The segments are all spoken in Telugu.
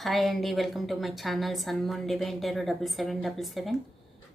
హాయ్ అండి వెల్కమ్ టు మై ఛానల్ సన్మోన్ డివెంటర్ డబుల్ సెవెన్ డబుల్ సెవెన్.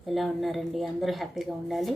ఎలా ఉన్నారండి? అందరూ హ్యాపీగా ఉండాలి.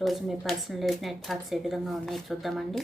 రోజు మీ పర్సనల్ లేట్ నైట్ థాట్స్ ఏ విధంగా ఉన్నాయి చూద్దామండి.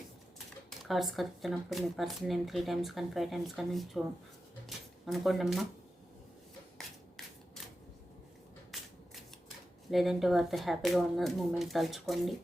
కార్డ్స్ కదుపుతున్నప్పుడు మీ పర్సన్ నేమ్ త్రీ టైమ్స్ కానీ ఫైవ్ టైమ్స్ కానీ చూ అనుకోండి అమ్మా. లేదంటే వారితో హ్యాపీగా ఉన్న మూమెంట్ తలుచుకోండి.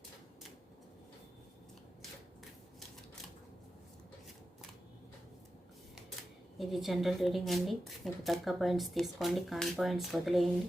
ఇది జనరల్ రీడింగ్ అండి. మీకు తక్కువ పాయింట్స్ తీసుకోండి. కాన్ పాయింట్స్ వదిలేయండి.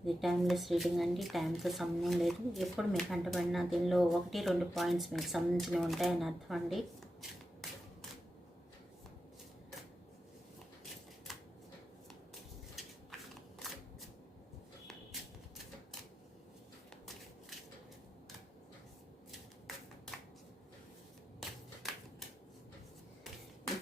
ఇది టైమ్లెస్ రీడింగ్ అండి. టైంతో సంబంధం లేదు. ఎప్పుడు మీకు అంటపడినా దీనిలో ఒకటి రెండు పాయింట్స్ మీకు సంబంధించినవి ఉంటాయని అర్థం అండి.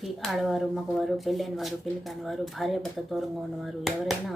ఇది ఆడవారు మగవారు పెళ్ళైన వారు పెళ్ళి కాని వారు భార్యాభర్త దూరంగా ఉన్నవారు ఎవరైనా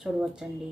చూడవచ్చండి.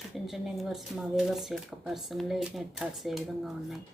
చూపించండి యూనివర్స్ మా వేవర్స్ యొక్క పర్సనల్ నెట్ థాట్స్ ఏ విధంగా ఉన్నాయి?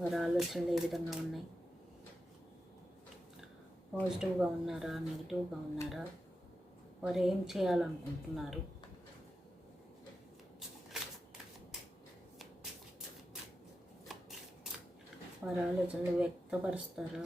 వారి ఆలోచనలు ఏ విధంగా ఉన్నాయి? పాజిటివ్గా ఉన్నారా? నెగిటివ్గా ఉన్నారా? వారు ఏం చేయాలనుకుంటున్నారు? వారి ఆలోచనలు వ్యక్తపరుస్తారా?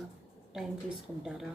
టైం తీసుకుంటారా?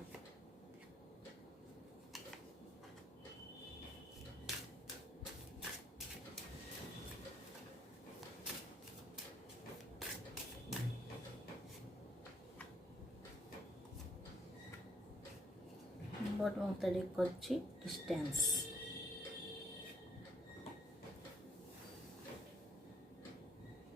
బాటమ్ ఆఫ్ ద వచ్చి డిస్టెన్స్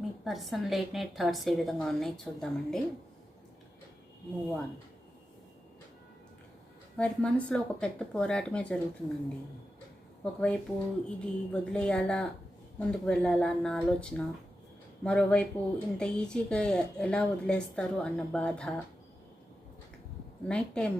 మీ పర్సన్ లేట్ నైట్ థాట్స్ ఏ విధంగా ఉన్నాయి చూద్దామండి. మూవ్ ఆన్ వారి మనసులో ఒక పెద్ద పోరాటమే జరుగుతుందండి. ఒకవైపు ఇది వదిలేయాలా ముందుకు వెళ్ళాలా అన్న ఆలోచన మరోవైపు ఇంత ఈజీగా ఎలా వదిలేస్తారు అన్న బాధ. నైట్ టైం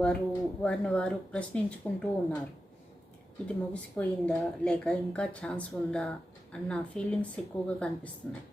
వారు వారిని వారు ప్రశ్నించుకుంటూ ఉన్నారు. ఇది ముగిసిపోయిందా లేక ఇంకా ఛాన్స్ ఉందా అన్న ఫీలింగ్స్ ఎక్కువగా కనిపిస్తున్నాయి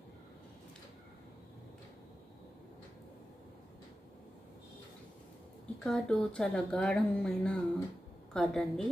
ఈ కార్డు చాలా గాఢమైన కార్డు అండి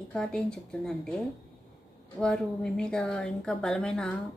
ఈ కార్డు ఏం చెప్తుందంటే వారు మీ మీద ఇంకా బలమైన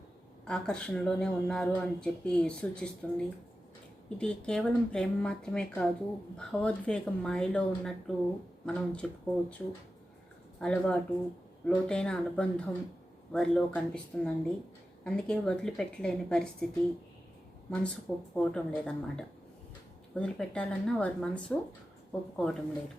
ఆకర్షణలోనే ఉన్నారు అని చెప్పి సూచిస్తుంది. ఇది కేవలం ప్రేమ మాత్రమే కాదు భావోద్వేగం మాయలో ఉన్నట్టు మనం చెప్పుకోవచ్చు. అలవాటు లోతైన అనుబంధం వారిలో కనిపిస్తుందండి. అందుకే వదిలిపెట్టలేని పరిస్థితి మనసు ఒప్పుకోవటం లేదన్నమాట వదిలిపెట్టాలన్నా వారి మనసు ఒప్పుకోవటం లేదు.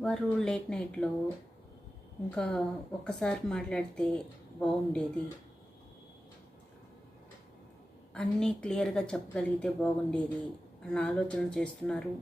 వారు లేట్ నైట్లో ఇంకా ఒక్కసారి మాట్లాడితే బాగుండేది. అన్నీ క్లియర్గా చెప్పగలిగితే బాగుండేది అన్న ఆలోచన చేస్తున్నారు.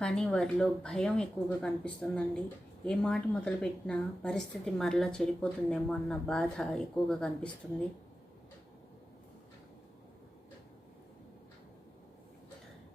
కానీ వారిలో భయం ఎక్కువగా కనిపిస్తుందండి. ఏ మాట మొదలుపెట్టినా పరిస్థితి మరలా చెడిపోతుందేమో అన్న బాధ ఎక్కువగా కనిపిస్తుంది.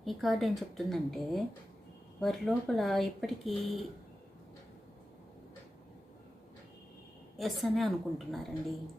ఈ కార్డు ఏం చెప్తుందంటే వారి లోపల ఇప్పటికీ ఎస్ అనే అనుకుంటున్నారండి.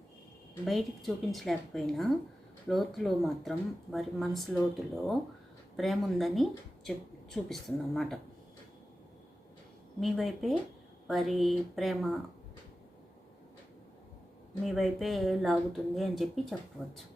బయటికి చూపించలేకపోయినా లోతులో మాత్రం వారి మనసు లోతులో ప్రేమ ఉందని చెప్ చూపిస్తుందన్నమాట. మీ వైపే వారి ప్రేమ మీ వైపే లాగుతుంది అని చెప్పి చెప్పవచ్చు.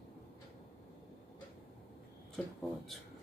చెప్పుకోవచ్చు.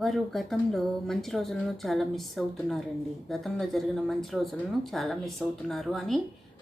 వారు గతంలో మంచి రోజులను చాలా మిస్ అవుతున్నారండి. గతంలో జరిగిన మంచి రోజులను చాలా మిస్ అవుతున్నారు అని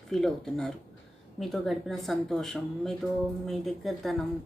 ఫీల్ అవుతున్నారు. మీతో గడిపిన సంతోషం మీతో మీ దగ్గరతనం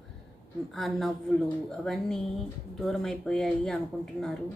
ఆ నవ్వులు అవన్నీ దూరం అయిపోయాయి అనుకుంటున్నారు.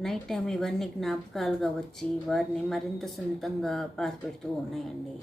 నైట్ టైం ఇవన్నీ జ్ఞాపకాలుగా వచ్చి వారిని మరింత సున్నితంగా బాధ పెడుతూ ఉన్నాయండి.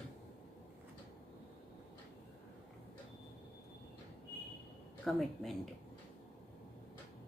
కమిట్మెంట్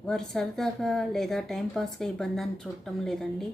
వారు సరదాగా లేదా టైంపాస్గా ఈ బంధాన్ని చూడటం లేదండి.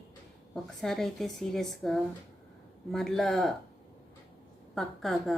ఒకసారి అయితే సీరియస్గా మరలా పక్కాగా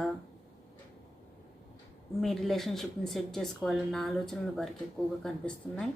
మీ రిలేషన్షిప్ని సెట్ చేసుకోవాలన్న ఆలోచనలు వారికి ఎక్కువగా కనిపిస్తున్నాయి.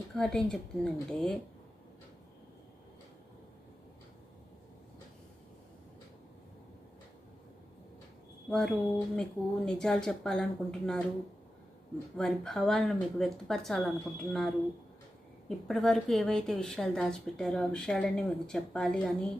ఈ కార్డ్ ఏం చెప్తుందంటే వారు మీకు నిజాలు చెప్పాలనుకుంటున్నారు? వారి భావాలను మీకు వ్యక్తపరచాలనుకుంటున్నారు? ఇప్పటి వరకు ఏవైతే విషయాలు దాచిపెట్టారో ఆ విషయాలన్నీ మీకు చెప్పాలి అని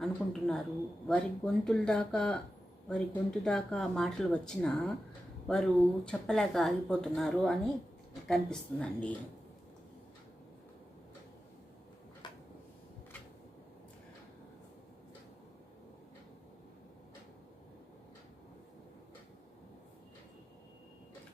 అనుకుంటున్నారు. వారి గొంతుల దాకా వారి గొంతు దాకా మాటలు వచ్చినా వారు చెప్పలేక ఆగిపోతున్నారు అని కనిపిస్తుందండి.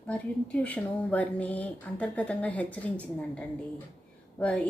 వారి ఇంట్యూషను వారిని అంతర్గతంగా హెచ్చరించిందంటండి.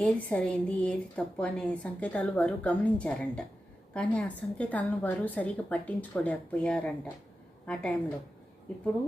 ఏది సరైంది ఏది తప్పు అనే సంకేతాలు వారు గమనించారంట. కానీ ఆ సంకేతాలను వారు సరిగా పట్టించుకోలేకపోయారంట ఆ టైంలో. ఇప్పుడు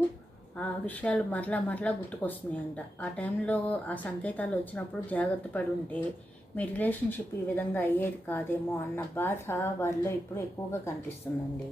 ఆ విషయాలు మరలా మరలా గుర్తుకొస్తున్నాయంట. ఆ టైంలో ఆ సంకేతాలు వచ్చినప్పుడు జాగ్రత్త పడి ఉంటే మీ రిలేషన్షిప్ ఈ విధంగా అయ్యేది కాదేమో అన్న బాధ వారిలో ఇప్పుడు ఎక్కువగా కనిపిస్తుందండి.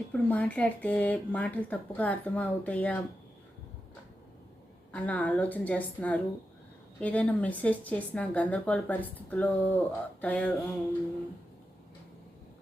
ఇప్పుడు మాట్లాడితే మాటలు తప్పుగా అర్థమవుతాయా అన్న ఆలోచన చేస్తున్నారు. ఏదైనా మెసేజ్ చేసిన గందరగోళ పరిస్థితుల్లో తయారు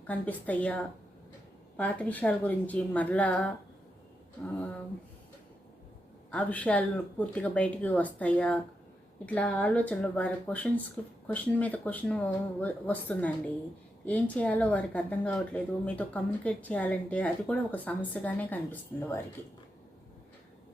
కనిపిస్తాయా? పాత విషయాల గురించి మరలా ఆ, విషయాలు పూర్తిగా బయటికి వస్తాయా? ఇట్లా ఆలోచనలు వారి క్వశ్చన్స్ క్వశ్చన్ మీద క్వశ్చన్ వస్తుందండి. ఏం చేయాలో వారికి అర్థం కావట్లేదు. మీతో కమ్యూనికేట్ చేయాలంటే అది కూడా ఒక సమస్యగానే కనిపిస్తుంది వారికి.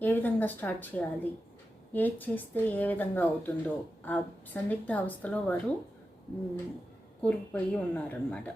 ఏ విధంగా స్టార్ట్ చేయాలి? ఏది చేస్తే ఏ విధంగా అవుతుందో ఆ సందిగ్ధ అవస్థలో వారు కూరుకుపోయి ఉన్నారనమాట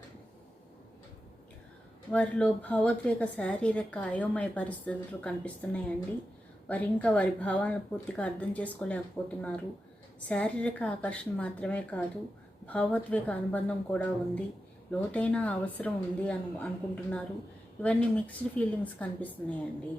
వారిలో భావోద్వేగ శారీరక అయోమయ పరిస్థితులు కనిపిస్తున్నాయండి. వారు ఇంకా వారి భావాలను పూర్తిగా అర్థం చేసుకోలేకపోతున్నారు. శారీరక ఆకర్షణ మాత్రమే కాదు భావోద్వేగ అనుబంధం కూడా ఉంది. లోతైన అవసరం ఉంది అను అనుకుంటున్నారు. ఇవన్నీ మిక్స్డ్ ఫీలింగ్స్ కనిపిస్తున్నాయండి.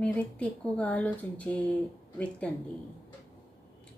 మీ వ్యక్తి ఎక్కువగా ఆలోచించే వ్యక్తి అండి.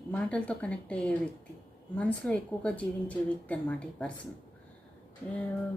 మాటలతో కనెక్ట్ అయ్యే వ్యక్తి. మనసులో ఎక్కువగా జీవించే వ్యక్తి అనమాట ఈ పర్సన్.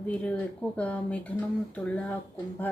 వీరు ఎక్కువగా మిథునం తుల కుంభ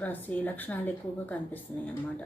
రాశి లక్షణాలు ఎక్కువగా కనిపిస్తున్నాయి అన్నమాట.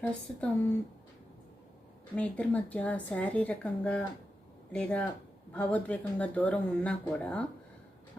ప్రస్తుతం మీ ఇద్దరి మధ్య శారీరకంగా లేదా భావోద్వేగంగా దూరం ఉన్నా కూడా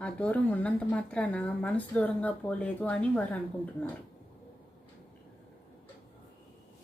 ఆ దూరం ఉన్నంత మాత్రాన మనసు దూరంగా పోలేదు అని వారు అనుకుంటున్నారు.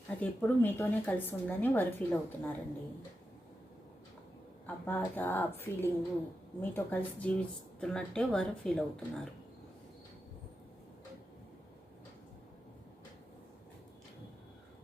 అది ఎప్పుడు మీతోనే కలిసి ఉందని వారు ఫీల్ అవుతున్నారండి. ఆ బాధ ఆ ఫీలింగు మీతో కలిసి జీవిస్తున్నట్టే వారు ఫీల్ అవుతున్నారు.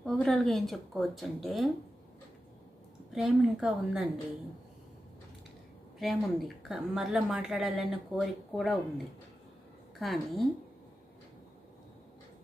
ఓవరాల్గా ఏం చెప్పుకోవచ్చు అంటే ప్రేమ ఇంకా ఉందండి. ప్రేమ ఉంది. క- మరలా మాట్లాడాలనే కోరిక కూడా ఉంది. కానీ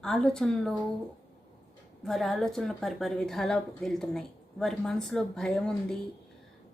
ఆలోచనలు వారి ఆలోచనలు పరిపరి విధాలా వెళ్తున్నాయి. వారి మనసులో భయం ఉంది.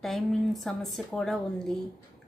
టైమింగ్ సమస్య కూడా ఉంది.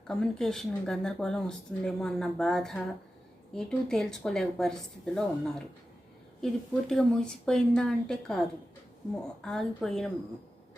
కమ్యూనికేషన్ గందరగోళం వస్తుందేమో అన్న బాధ ఎటూ తేల్చుకోలేక పరిస్థితిలో ఉన్నారు. ఇది పూర్తిగా ముగిసిపోయిందా అంటే కాదు. ఆగిపోయిన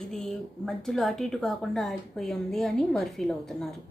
ఇది మధ్యలో అటు ఇటు కాకుండా ఆగిపోయి ఉంది అని వారు ఫీల్ అవుతున్నారు.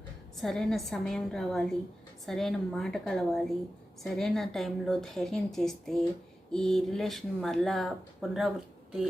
సరైన సమయం రావాలి సరైన మాట కలవాలి సరైన టైంలో ధైర్యం చేస్తే ఈ రిలేషన్ మళ్ళా పునరావృత్తి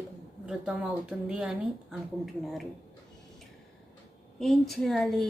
వృతం అవుతుంది అని అనుకుంటున్నారు. ఏం చేయాలి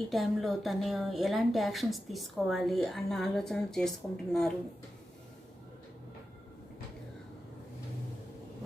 ఈ టైంలో? తను ఎలాంటి యాక్షన్స్ తీసుకోవాలి అన్న ఆలోచనలు చేసుకుంటున్నారు.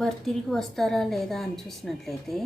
వారు తిరిగి వస్తారా లేదా అని చూసినట్లయితే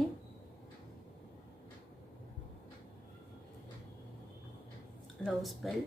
లవ్ స్పెల్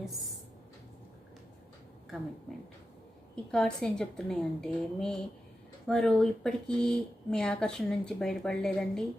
ఎస్ కమిట్మెంట్ ఈ కార్డ్స్ ఏం చెప్తున్నాయంటే మీ వారు ఇప్పటికీ మీ ఆకర్షణ నుంచి బయటపడలేదండి.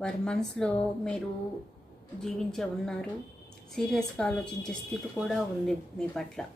వారి మనసులో మీరు జీవించే ఉన్నారు. సీరియస్గా ఆలోచించే స్థితి కూడా ఉంది మీ పట్ల.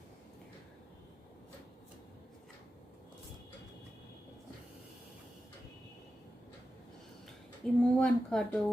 ఈ మూవ్ ఆన్ కార్డు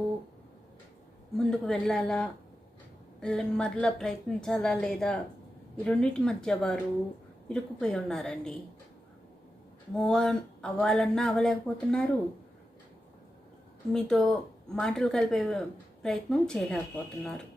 ముందుకు వెళ్ళాలా? మరలా ప్రయత్నించాలా లేదా? ఈ రెండింటి మధ్య వారు ఇరుక్కుపోయి ఉన్నారండి. మూవ్ ఆన్ అవ్వాలన్నా అవ్వలేకపోతున్నారు. మీతో మాటలు కలిపే ప్రయత్నం చేయలేకపోతున్నారు.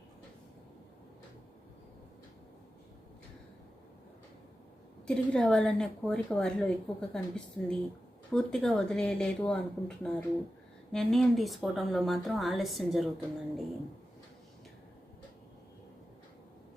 తిరిగి రావాలనే కోరిక వారిలో ఎక్కువగా కనిపిస్తుంది. పూర్తిగా వదిలేయలేదు అనుకుంటున్నారు. నిర్ణయం తీసుకోవడంలో మాత్రం ఆలస్యం జరుగుతుందండి.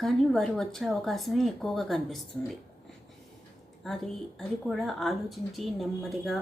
కానీ వారు వచ్చే అవకాశమే ఎక్కువగా కనిపిస్తుంది. అది అది కూడా ఆలోచించి నెమ్మదిగా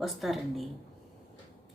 వస్తారండి.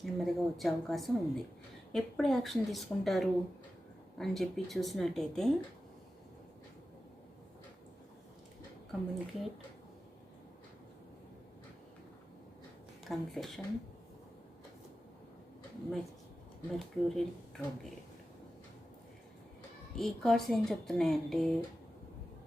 నెమ్మదిగా వచ్చే అవకాశం ఉంది. ఎప్పుడు యాక్షన్ తీసుకుంటారు అని చెప్పి చూసినట్టయితే కమ్యూనికేట్ కన్ఫెషన్ మెర్క్యూరీ ట్రోగేట్. ఈ కార్డ్స్ ఏం చెప్తున్నాయంటే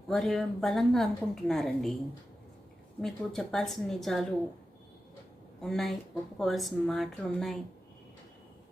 వారు బలంగా అనుకుంటున్నారండి. మీకు చెప్పాల్సిన నిజాలు ఉన్నాయి ఒప్పుకోవాల్సిన మాటలు ఉన్నాయి.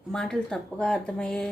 మాటలు తప్పుగా అర్థమయ్యే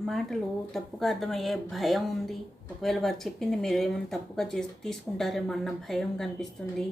మాటలు తప్పుగా అర్థమయ్యే భయం ఉంది. ఒకవేళ వారు చెప్పింది మీరు ఏమైనా తప్పుగా చేసి తీసుకుంటారేమో అన్న భయం కనిపిస్తుంది.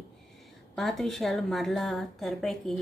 పాత విషయాలు మరలా తెరపైకి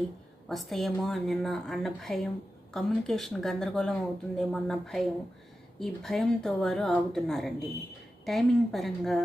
వస్తాయేమో అన్న అన్న భయం కమ్యూనికేషన్ గందరగోళం అవుతుందేమో అన్న భయం ఈ భయంతో వారు ఆగుతున్నారండి. టైమింగ్ పరంగా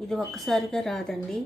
ఇది ఒక్కసారిగా రాదండి.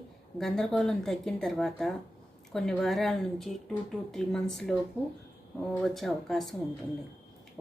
గందరగోళం తగ్గిన తర్వాత కొన్ని వారాల నుంచి టూ టు త్రీ మంత్స్ లోపు వచ్చే అవకాశం ఉంటుంది.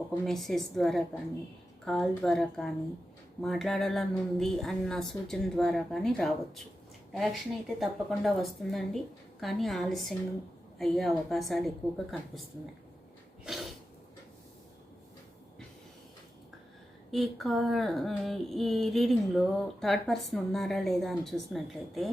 ఒక మెసేజ్ ద్వారా కానీ కాల్ ద్వారా కానీ మాట్లాడాలని ఉంది అన్న సూచన ద్వారా కానీ రావచ్చు. యాక్షన్ అయితే తప్పకుండా వస్తుందండి. కానీ ఆలస్యం అయ్యే అవకాశాలు ఎక్కువగా కనిపిస్తున్నాయి. ఈ కా ఈ రీడింగ్లో థర్డ్ పర్సన్ ఉన్నారా లేదా అని చూసినట్లయితే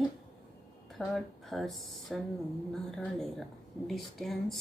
థర్డ్ పర్సన్ ఉన్నారా లేరా డిస్టెన్స్.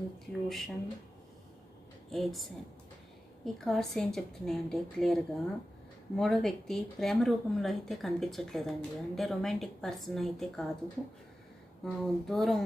ఇంట్యూషన్ ఎయిట్ ఈ కార్డ్స్ ఏం చెప్తున్నాయంటే క్లియర్గా మూడో వ్యక్తి ప్రేమ రూపంలో అయితే కనిపించట్లేదండి. అంటే రొమాంటిక్ పర్సన్ అయితే కాదు. దూరం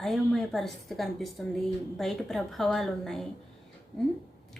అయోమయ పరిస్థితి కనిపిస్తుంది. బయట ప్రభావాలు ఉన్నాయి.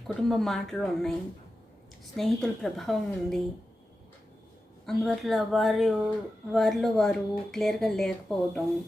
కుటుంబ మాటలు ఉన్నాయి. స్నేహితుల ప్రభావం ఉంది. అందువల్ల వారు వారిలో వారు క్లియర్గా లేకపోవటం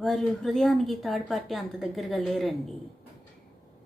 వారి హృదయానికి థర్డ్ పార్టీ అంత దగ్గరగా లేరండి.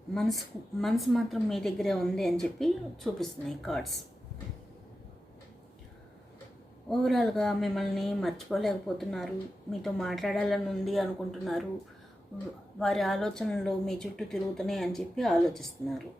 మనసు మనసు మాత్రం మీ దగ్గరే ఉంది అని చెప్పి చూపిస్తున్నాయి కార్డ్స్. ఓవరాల్గా మిమ్మల్ని మర్చిపోలేకపోతున్నారు. మీతో మాట్లాడాలని ఉంది అనుకుంటున్నారు. వారి ఆలోచనలు మీ చుట్టూ తిరుగుతున్నాయి అని చెప్పి ఆలోచిస్తున్నారు.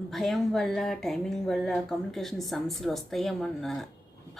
భయం వల్ల టైమింగ్ వల్ల కమ్యూనికేషన్ సమస్యలు వస్తాయేమన్న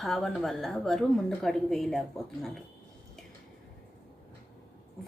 భావన వల్ల వారు ముందుకు అడుగు వేయలేకపోతున్నారు.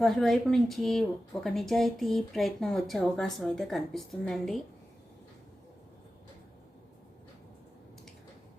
వారి వైపు నుంచి ఒక నిజాయితీ ప్రయత్నం వచ్చే అవకాశం అయితే కనిపిస్తుందండి.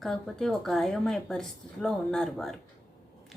కాకపోతే ఒక అయోమయ పరిస్థితిలో ఉన్నారు వారు.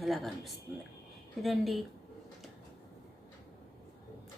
ఎలా కనిపిస్తుంది? ఇదండి.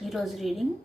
ఈరోజు రీడింగ్.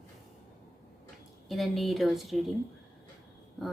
ఇదండి ఈరోజు రీడింగ్.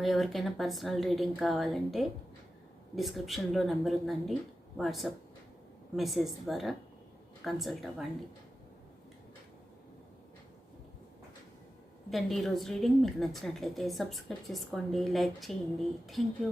ఎవరికైనా పర్సనల్ రీడింగ్ కావాలంటే డిస్క్రిప్షన్లో నెంబర్ ఉందండి. వాట్సాప్ మెసేజ్ ద్వారా కన్సల్ట్ అవ్వండి. ఇదండి ఈరోజు రీడింగ్. మీకు నచ్చినట్లయితే సబ్స్క్రైబ్ చేసుకోండి లైక్ చేయండి. Thank you.